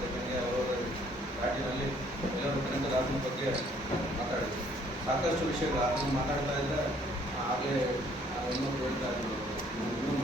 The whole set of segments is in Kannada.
ತಕ್ಕಂಗೆ ಅವರವರ ನಾಟಿನಲ್ಲಿ ಎಲ್ಲರೂ ಬಗ್ಗೆ ಮಾತಾಡಿದ್ರು. ಸಾಕಷ್ಟು ವಿಷಯಗಳು ಅದನ್ನು ಮಾತಾಡ್ತಾ ಇದ್ದರೆ ಆಗಲೇ ಇನ್ನೊಬ್ರು ಹೇಳ್ತಾ ಇದ್ರು ಇನ್ನೂ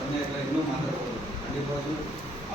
ಸಮಯ ಇಲ್ಲ ಇನ್ನೂ ಮಾತಾಡ್ಬೋದು. ಖಂಡಿತವಾಗ್ಲೂ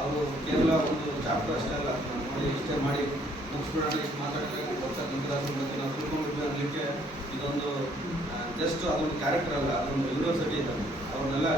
ಅವರು ಕೇವಲ ಒಂದು ಚಾಪ್ಟರ್ ಅಷ್ಟೇ ಅಲ್ಲ ಮಾಡಿ ಇಷ್ಟೇ ಮಾಡಿ ಮುಗಿಸ್ಬಿಡೋಣ ಇಷ್ಟು ಮಾತಾಡಿದ್ರೆ ಹೊಸ ಕನಕದಾಸನ ಬಗ್ಗೆ ನಾವು ಅನ್ನಲಿಕ್ಕೆ ಇದೊಂದು ಜಸ್ಟ್ ಅದೊಂದು ಕ್ಯಾರೆಕ್ಟರ್ ಅಲ್ಲ, ಅದೊಂದು ಯೂನಿವರ್ಸಿಟಿ ಇದೆ. ಅವ್ರನ್ನೆಲ್ಲ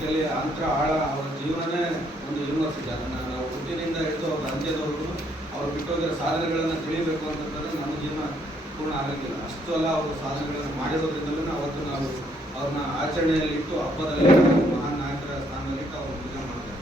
ಕೈಲಿ ಅಂತರ ಆಳ, ಅವರ ಜೀವನೇ ಒಂದು ಯೂನಿವರ್ಸಿಟಿ. ಅದನ್ನು ನಾವು ಹುಟ್ಟಿನಿಂದ ಹಿಡಿದು ಅವ್ರ ಅಂತ್ಯದವರೆಗೂ ಅವ್ರು ಬಿಟ್ಟೋಗಿರೋ ಸಾಧನೆಗಳನ್ನು ತಿಳಿಬೇಕು ಅಂತಂದ್ರೆ ನಮ್ಮ ಜೀವನ ಪೂರ್ಣ ಆಗೋದಿಲ್ಲ. ಅಷ್ಟು ಅಲ್ಲ ಅವರು ಸಾಧನೆಗಳನ್ನು ಮಾಡಿರೋದ್ರಿಂದಲೇ ಅವತ್ತು ನಾವು ಅವ್ರನ್ನ ಆಚರಣೆಯಲ್ಲಿ ಇಟ್ಟು ಹಬ್ಬದಲ್ಲಿ ಮಹಾನ್ ನಾಯಕರ ಸ್ಥಾನದಲ್ಲಿ ಅವ್ರು ಅವ್ರ ಪೂಜೆ ಮಾಡ್ತಾರೆ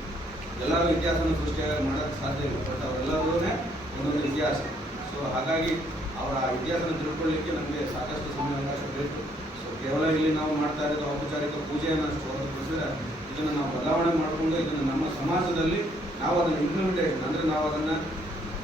ಎಲ್ಲರೂ ಇತಿಹಾಸನ ಸೃಷ್ಟಿಯಾಗಿ ಮಾಡೋಕ್ಕೆ ಸಾಧ್ಯ ಇಲ್ಲ. ಬಟ್ ಅವರೆಲ್ಲರೂ ಒಂದೊಂದು ಇತಿಹಾಸ. ಸೊ ಹಾಗಾಗಿ ಅವರ ಇತಿಹಾಸನ ತಿಳ್ಕೊಳ್ಳಿಕ್ಕೆ ನಮಗೆ ಸಾಕಷ್ಟು ಸಮಯ ಅವಕಾಶ ಬೇಕು ಸೊ ಕೇವಲ ಇಲ್ಲಿ ನಾವು ಮಾಡ್ತಾ ಇರೋದು ಔಪಚಾರಿಕ ಪೂಜೆಯನ್ನು ಅಷ್ಟು ಹೊರತುಪಡಿಸಿದ್ರೆ ಇದನ್ನು ನಾವು ಬದಲಾವಣೆ ಮಾಡಿಕೊಂಡು ಇದನ್ನು ನಮ್ಮ ಸಮಾಜದಲ್ಲಿ ನಾವು ಅದನ್ನು ಇಂಪ್ಲಿಮೆಂಟೇಷನ್ ಅಂದರೆ ನಾವು ಅದನ್ನು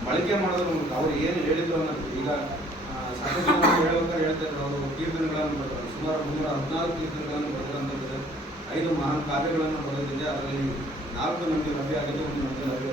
ಬಳಕೆ ಮಾಡೋದ್ರ ಮೂಲಕ ಅವ್ರು ಏನು ಹೇಳಿದ್ರು ಅನ್ನೋದು. ಈಗ ಸಾಕಷ್ಟು ಹೇಳ್ಬೇಕಾದ್ರೆ ಹೇಳ್ತಾರೆ ಅವರು ಕೀರ್ತನೆಗಳನ್ನು ಬರೆದರು. ಸುಮಾರು ಮುನ್ನೂರ ಹದಿನಾಲ್ಕು ಕೀರ್ತನೆಗಳನ್ನು ಬರೆದಂಥದ್ದು ಐದು ಮಹಾನ್ ಕಾವ್ಯಗಳನ್ನು ಬರೆದಿದೆ. ಅದರಲ್ಲಿ ನಾಲ್ಕು ನಮಗೆ ಲಭ್ಯ ಆಗಿದೆ, ಒಂದು ನಮಗೆ ಲಭ್ಯ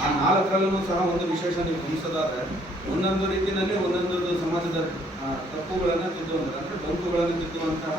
ಆ ನಾಲ್ಕರಲ್ಲೂ ಸಹ ಒಂದು ವಿಶೇಷ ನೀವು ಗಮನಿಸೋದಾದ್ರೆ, ಒಂದೊಂದು ರೀತಿಯಲ್ಲಿ ಒಂದೊಂದು ಸಮಾಜದ ತಪ್ಪುಗಳನ್ನು ತಿದ್ದುವಂತಹ ಅಂದರೆ ಬಂಕುಗಳನ್ನು ತಿದ್ದುವಂತಹ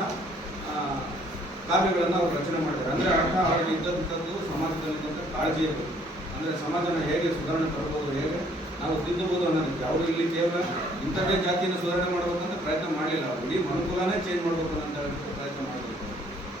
ಕಾವ್ಯಗಳನ್ನು ಅವರು ರಚನೆ ಮಾಡಿದ್ದಾರೆ. ಅಂದರೆ ಅರ್ಥ ಅವರಿಗೆ ಇದ್ದಂಥದ್ದು ಸಮಾಜದಲ್ಲಿದ್ದಂಥ ಕಾಳಜಿ ಇರಬೇಕು. ಅಂದರೆ ಸಮಾಜನ ಹೇಗೆ ಸುಧಾರಣೆ ತರಬಹುದು ಹೇಗೆ ನಾವು ತಿದ್ದಬಹುದು ಅನ್ನೋದಕ್ಕೆ. ಅವರು ಇಲ್ಲಿ ಕೇವಲ ಇಂಥದ್ದೇ ಜಾತಿಯನ್ನು ಸುಧಾರಣೆ ಮಾಡಬೇಕಂತ ಪ್ರಯತ್ನ ಮಾಡಲಿಲ್ಲ. ಅವರು ಇಡೀ ಮನುಕುಲನೇ ಚೇಂಜ್ ಮಾಡಬೇಕು ಅಂತ ಹೇಳ್ಬಿಟ್ಟು ಪ್ರಯತ್ನ ಮಾಡಬೇಕು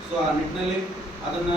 ಸೊ ಆ ನಿಟ್ಟಿನಲ್ಲಿ ಅದನ್ನು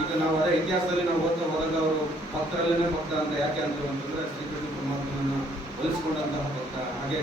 ಈಗ ನಾವು ಅದೇ ಇತಿಹಾಸದಲ್ಲಿ ನಾವು ಓದ್ತಾ ಹೋದಾಗ ಅವರು ಭಕ್ತರಲ್ಲೇ ಭಕ್ತ ಅಂತ ಯಾಕೆ ಅಂತ ಅಂತಂದರೆ ಶ್ರೀಕೃಷ್ಣ ಪರಮಾತ್ಮನನ್ನು ಹೋಲಿಸಿಕೊಂಡಂತಹ ಭಕ್ತ. ಹಾಗೆ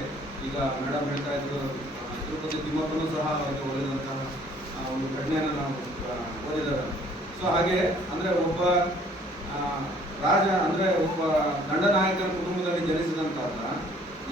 ಈಗ ಮೇಡಮ್ ಹೇಳ್ತಾ ಇದ್ರು ತಿಮ್ಮಪ್ಪನೂ ಸಹ ಅವರಿಗೆ ಆ, ಒಂದು ಘಟನೆಯನ್ನು ನಾವು ಓದಿದ್ದೇವೆ ಸೊ ಹಾಗೆ ಅಂದರೆ ಒಬ್ಬ ರಾಜ ಅಂದರೆ ಒಬ್ಬ ದಂಡನಾಯಕನ ಕುಟುಂಬದಲ್ಲಿ ಜನಿಸಿದಂಥ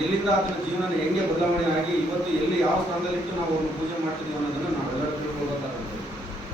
ಎಲ್ಲಿಂದ ಆತನ ಜೀವನ ಹೆಂಗೆ ಬದಲಾವಣೆ ಆಗಿ ಇವತ್ತು ಎಲ್ಲಿ ಯಾವ ಸ್ಥಾನದಲ್ಲಿಟ್ಟು ನಾವು ಅವ್ರನ್ನ ಪೂಜೆ ಮಾಡ್ತಿದ್ದೀವಿ ಅನ್ನೋದನ್ನು ನಾವೆಲ್ಲರೂ ತಿಳ್ಕೊಳ್ಬೇಕಾಗುತ್ತೆ.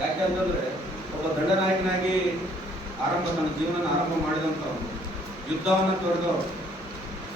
ಯಾಕೆ ಅಂತಂದ್ರೆ ಒಬ್ಬ ದಂಡನಾಯಕನಾಗಿ ಆರಂಭ, ತನ್ನ ಜೀವನ ಆರಂಭ ಮಾಡಿದಂಥವ್ರು ಯುದ್ಧವನ್ನು ತೊರೆದವರು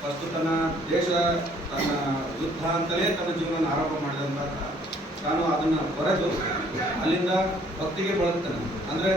ಫಸ್ಟ್ ತನ್ನ ದೇಶ, ತನ್ನ ಯುದ್ಧ ಅಂತಲೇ ತನ್ನ ಜೀವನ ಆರಂಭ ಮಾಡಿದಂತ ತಾನು ಅದನ್ನು ಬರೆದು ಅಲ್ಲಿಂದ ಭಕ್ತಿಗೆ ಬಳಸ್ತಾನೆ ಅಂದ್ರೆ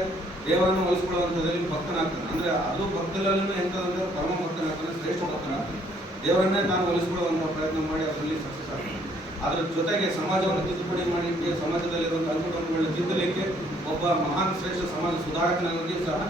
ದೇವರನ್ನು ಒಲಿಸ್ಕೊಳ್ಳುವಂಥದ್ದಲ್ಲಿ ಭಕ್ತನಾಗ್ತಾನೆ. ಅಂದ್ರೆ ಅದು ಭಕ್ತರಲ್ಲೂ ಎಂಥದಂದ್ರೆ ಪರಮ ಭಕ್ತನಾಗ್ತಾನೆ, ಶ್ರೇಷ್ಠ ಭಕ್ತನಾಗ್ತಾನೆ. ದೇವರನ್ನೇ ತಾನು ಒಲಿಸ್ಕೊಳ್ಳುವಂಥ ಪ್ರಯತ್ನ ಮಾಡಿ ಅದರಲ್ಲಿ ಸಕ್ಸಸ್ ಆಗ್ತಾನೆ. ಅದರ ಜೊತೆಗೆ ಸಮಾಜವನ್ನು ತಿದ್ದುಪಡಿ ಮಾಡಲಿಕ್ಕೆ, ಸಮಾಜದಲ್ಲಿರುವಂಥ ಅಂಕುಟೊಂಕುಗಳನ್ನ ತಿದ್ದಲಿಕ್ಕೆ ಒಬ್ಬ ಮಹಾನ್ ಶ್ರೇಷ್ಠ ಸಮಾಜ ಸುಧಾರಕನಾಗಿ ಸಹ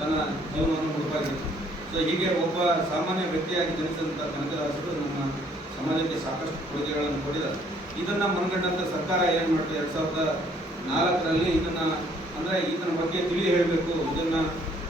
ತನ್ನ ಜೀವನವನ್ನು ಮುಡುಪಾಗಿರ್ತಾನೆ ಸೊ ಹೀಗೆ ಒಬ್ಬ ಸಾಮಾನ್ಯ ವ್ಯಕ್ತಿಯಾಗಿ ಜನಿಸಿದಂಥ ಕನಕದಾಸರು ನಮ್ಮ ಸಮಾಜಕ್ಕೆ ಸಾಕಷ್ಟು ಕೊಡುಗೆಗಳನ್ನು ಕೊಟ್ಟಿದ್ದಾರೆ. ಇದನ್ನ ಮನಗಂಡಂತ ಸರ್ಕಾರ ಏನ್ ಮಾಡ್ತು ಎರಡ್ ಸಾವಿರದ ನಾಲ್ಕರಲ್ಲಿ ಇದನ್ನ, ಅಂದ್ರೆ ಈತನ ಬಗ್ಗೆ ತಿಳಿ ಹೇಳಬೇಕು. ಇದನ್ನ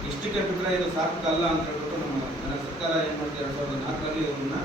ಇಷ್ಟಕ್ಕೆ ಬಿಟ್ಟರೆ ಇದು ಸಾಕಲ್ಲ ಅಂತ ಹೇಳ್ಬಿಟ್ಟು ನಮ್ಮ ಸರ್ಕಾರ ಏನ್ ಮಾಡ್ತು ಎರಡ್ ಸಾವಿರದ ನಾಲ್ಕರಲ್ಲಿ ಇವ್ರನ್ನ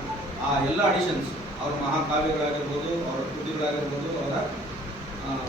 ಆ ಎಲ್ಲ ಅಡಿಷನ್ಸ್ ಅವ್ರ ಮಹಾಕಾವ್ಯಗಳಾಗಿರ್ಬೋದು, ಅವರ ಕೃತಿಗಳಾಗಿರ್ಬೋದು, ಅವರ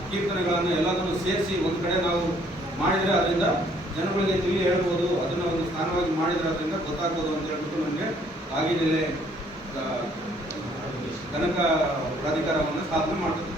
ಕೀರ್ತನೆಗಳನ್ನು ಎಲ್ಲದನ್ನು ಸೇರಿಸಿ ಒಂದು ಕಡೆ ನಾವು ಮಾಡಿದರೆ ಅದರಿಂದ ಜನಗಳಿಗೆ ತಿಳಿ ಹೇಳ್ಬೋದು. ಅದನ್ನು ಒಂದು ಸ್ಥಾನವಾಗಿ ಮಾಡಿದರೆ ಅದರಿಂದ ಗೊತ್ತಾಗ್ಬೋದು ಅಂತ ಹೇಳ್ಬಿಟ್ಟು ನನಗೆ ಆಗಿನೆಲೆ ಕನಕ ಪ್ರಾಧಿಕಾರವನ್ನು ಸ್ಥಾಪನೆ ಮಾಡ್ತದೆ.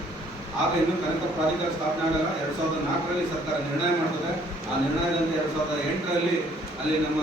ಆಗ ಇನ್ನು ಕನಕ ಪ್ರಾಧಿಕಾರ ಸ್ಥಾಪನೆ ಆಗಲ್ಲ ಎರಡು ಸಾವಿರದ ನಾಲ್ಕರಲ್ಲಿ ಸರ್ಕಾರ ನಿರ್ಣಯ ಮಾಡ್ತದೆ. ಆ ನಿರ್ಣಯದಂತೆ ಎರಡು ಸಾವಿರದ ಎಂಟರಲ್ಲಿ ಅಲ್ಲಿ ನಮ್ಮ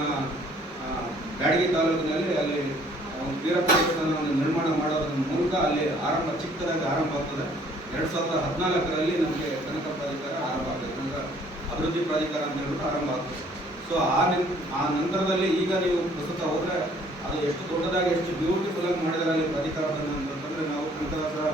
ಬ್ಯಾಡಗಿ ತಾಲೂಕಿನಲ್ಲಿ ಅಲ್ಲಿ ಒಂದು ವೀರಪ್ಪ ದೇವಸ್ಥಾನವನ್ನು ನಿರ್ಮಾಣ ಮಾಡೋದ್ರ ಮೂಲಕ ಅಲ್ಲಿ ಆರಂಭ, ಚಿಕ್ಕದಾಗಿ ಆರಂಭ ಆಗ್ತದೆ. ಎರಡು ಸಾವಿರದ ಹದಿನಾಲ್ಕರಲ್ಲಿ ನಮಗೆ ಕನಕ ಪ್ರಾಧಿಕಾರ ಆರಂಭ ಆಗ್ತದೆ. ಕನಕ ಅಭಿವೃದ್ಧಿ ಪ್ರಾಧಿಕಾರ ಅಂತ ಹೇಳ್ಬಿಟ್ಟು ಆರಂಭ ಆಗ್ತದೆ. ಸೊ ಆ ನಿ ಆ ನಂತರದಲ್ಲಿ ಈಗ ನೀವು ಪ್ರಸ್ತುತ ಹೋದರೆ ಅದು ಎಷ್ಟು ದೊಡ್ಡದಾಗಿ, ಎಷ್ಟು ಬ್ಯೂಟಿಫುಲ್ ಆಗಿ ಮಾಡಿದಾರೆ ಅಲ್ಲಿ ಪ್ರಾಧಿಕಾರದನ್ನು ಅಂತಂದ್ರೆ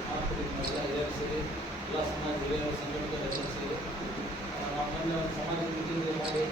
ನಾವು ಕನಕದಾಸ ಸೇರಿ ಎಲ್ಲ ಸಮಾಜ ಹಿರಿಯರ ಸಂಘಟನೆಗಳ ಹೆಸರು ಸೇರಿ ಆ, ನಾವು ಮೊನ್ನೆ ಒಂದು ಸಮಾಜ ಮೀಟಿಂಗ್ ಮಾಡಿ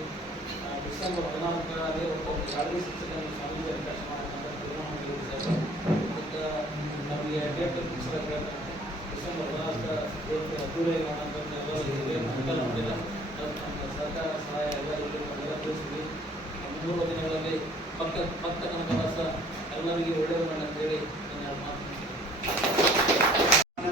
ಆ, ಡಿಸೆಂಬರ್ ಹದಿನಾಲ್ಕರಲ್ಲಿ ಒಬ್ಬ ಶಾಲೆಯ ಶಿಕ್ಷಕರನ್ನು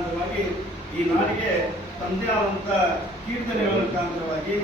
ಮುಖಾಂತರವಾಗಿ ಈ ನಾಡಿಗೆ ತಂದೆ ಆದಂಥ ಕೀರ್ತನೆಗಳ ಮುಖಾಂತರವಾಗಿ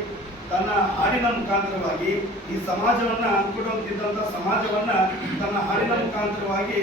ತನ್ನ ಹಾಡಿನ ಮುಖಾಂತರವಾಗಿ ಈ ಸಮಾಜವನ್ನ ಅಂಕುಡೊಂದಿದ್ದಂಥ ಸಮಾಜವನ್ನ ತನ್ನ ಹಾಡಿನ ಮುಖಾಂತರವಾಗಿ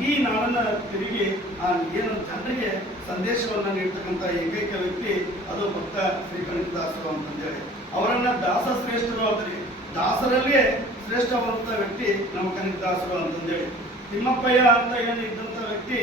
ಈ ನಾಡನ್ನ ತಿರುಗಿ ಆ, ಏನು ಜನರಿಗೆ ಸಂದೇಶವನ್ನ ನೀಡ್ತಕ್ಕಂಥ ಏಕೈಕ ವ್ಯಕ್ತಿ ಅದು ಭಕ್ತ ಶ್ರೀ ಕನಕದಾಸರು ಅಂತಂದೇಳಿ. ಅವರನ್ನ ದಾಸ ಶ್ರೇಷ್ಠರು ಅಂತಾರೆ ದಾಸರಲ್ಲೇ ಶ್ರೇಷ್ಠವಾದಂಥ ವ್ಯಕ್ತಿ ನಮ್ಮ ಕನಕದಾಸರು ಅಂತಂದೇಳಿ. ತಿಮ್ಮಪ್ಪಯ್ಯ ಅಂತ ಏನು ಇದ್ದಂಥ ವ್ಯಕ್ತಿ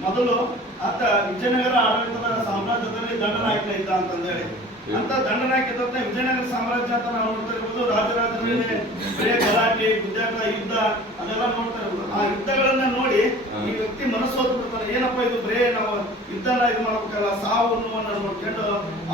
ಮೊದಲು ಆತ ವಿಜಯನಗರ ಆಡಳಿತದ ಸಾಮ್ರಾಜ್ಯದಲ್ಲಿ ದಂಡನಾಯಕ ಇದ್ದ ಅಂತಂದೇಳಿ. ಅಂತ ದಂಡನಾಯಕ ವಿಜಯನಗರ ಸಾಮ್ರಾಜ್ಯ ಅಂತ ನಾವು ನೋಡ್ತಾ ಇರ್ಬೋದು. ರಾಜರಾಜರಲ್ಲಿ ಬರೇ ಗಲಾಟೆ ಗುದ್ದಾಟ ಯುದ್ಧ ಅದೆಲ್ಲ ನೋಡ್ತಾ ಇರ್ಬೋದು. ಆ ಯುದ್ಧಗಳನ್ನ ನೋಡಿ ಈ ವ್ಯಕ್ತಿ ಮನಸ್ಸು ಬಿಡ್ತಾನೆ. ಏನಪ್ಪ ಇದು ಬರೇ ನಾವು ಯುದ್ಧನ ಇದು ಮಾಡ್ಬೇಕಲ್ಲ ಸಾವು ನೋವನ್ನ ನೋಡ್ಕೊಂಡು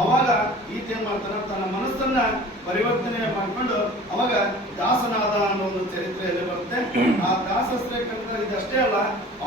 ಅವಾಗ ಈತ ಏನ್ ಮಾಡ್ತಾನೆ? ತನ್ನ ಮನಸ್ಸನ್ನ ಪರಿವರ್ತನೆ ಮಾಡ್ಕೊಂಡು ಅವಾಗ ದಾಸನಾದ ಅನ್ನೋ ಒಂದು ಚರಿತ್ರೆಯಲ್ಲಿ ಬರುತ್ತೆ. ಆ ದಾಸಸ್ತ್ರೀ ಇದಷ್ಟೇ ಅಲ್ಲ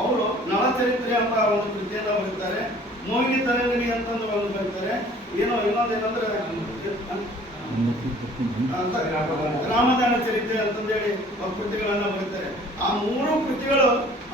ಅವರು ಚರಿತ್ರೆ ಅಂತ ಒಂದು ಕೃತಿಯನ್ನ ಬರೀತಾರೆ. ಮೋಹಿನಿ ತರಂಗಿಣಿ ಅಂತಂದು ಒಂದು ಬರೀತಾರೆ. ಏನೋ ಇನ್ನೊಂದೇನಂದ್ರೆ ಅಂತ ರಾಮದಾನ ಚರಿತ್ರೆ ಅಂತಂದೇಳಿ ಕೃತಿಗಳನ್ನ ಬರೀತಾರೆ. ಆ ಮೂರು ಕೃತಿಗಳು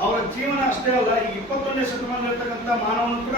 ಅವರ ಜೀವನ ಅಷ್ಟೇ ಅಲ್ಲ, ಈ ಇಪ್ಪತ್ತೊಂದನೇ ಶತಮಾನ ಇರ್ತಕ್ಕಂಥ ಮಾನವನು ಕೂಡ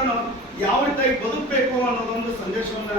ಯಾವ ರೀತಿಯಾಗಿ ಬದುಕಬೇಕು ಅನ್ನೋದೊಂದು ಸಂದೇಶವನ್ನ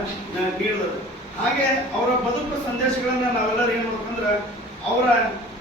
ನೀಡಿದರು ಹಾಗೆ ಅವರ ಬದುಕು ಸಂದೇಶಗಳನ್ನ ನಾವೆಲ್ಲರೂ ಏನ್ ಮಾಡ್ಬೇಕಂದ್ರೆ ಅವರ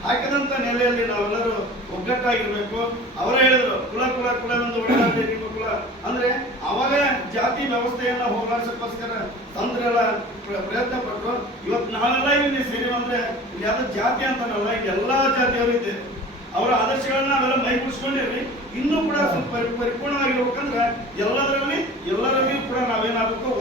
ಹಾಕಿದಂತ ನೆಲೆಯಲ್ಲಿ ನಾವೆಲ್ಲರೂ ಒಗ್ಗಟ್ಟಾಗಿರ್ಬೇಕು. ಅವರೇ ಹೇಳಿದ್ರು, ಕುಲ ಕುಲ ಕುಲವೆಂದು ಒಳ್ಳೆಯದೇ ನಿಮ್ಮ ಕುಲ. ಅಂದ್ರೆ ಅವಾಗ ಜಾತಿ ವ್ಯವಸ್ಥೆಯನ್ನ ಹೋಗಲಾಡಿಸಕ್ಕೋಸ್ಕರ ತಂತ್ರಗಳ ಪ್ರ- ಪ್ರಯತ್ನ ಪಟ್ಟರು ಇವತ್ತು ನಾವೆಲ್ಲ ಇಲ್ಲಿ ಸೇರಿ ಅಂದ್ರೆ ಇಲ್ಲಿ ಯಾವ್ದು ಜಾತಿ ಅಂತನಲ್ಲ, ಇಲ್ಲಿ ಎಲ್ಲಾ ಜಾತಿಯವರು ಇದೆ. ಅವರ ಆದರ್ಶಗಳನ್ನ ನಾವೆಲ್ಲ ಮೈ ಮುಡ್ಸ್ಕೊಂಡಿರ್ರಿ ಇನ್ನೂ ಕೂಡ ಸ್ವಲ್ಪ ಪರಿ- ಪರಿಪೂರ್ಣವಾಗಿರ್ಬೇಕಂದ್ರೆ ಎಲ್ಲದರಲ್ಲಿ, ಎಲ್ಲರಲ್ಲಿಯೂ ಕೂಡ ನಾವೇನಾಗಬೇಕು?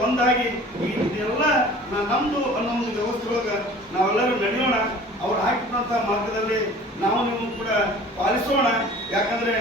ಒಂದಾಗಿ ಇದೆಲ್ಲ ನಮ್ಮದು ಅನ್ನೋ ಒಂದು ವ್ಯವಸ್ಥೆ ಒಳಗ ನಾವೆಲ್ಲರೂ ನಡೆಯೋಣ. ಅವ್ರು ಹಾಕಿದಂತ ಮಾರ್ಗದಲ್ಲಿ ನಾವು ನೀವು ಕೂಡ ಪಾಲಿಸೋಣ. ಯಾಕಂದ್ರೆ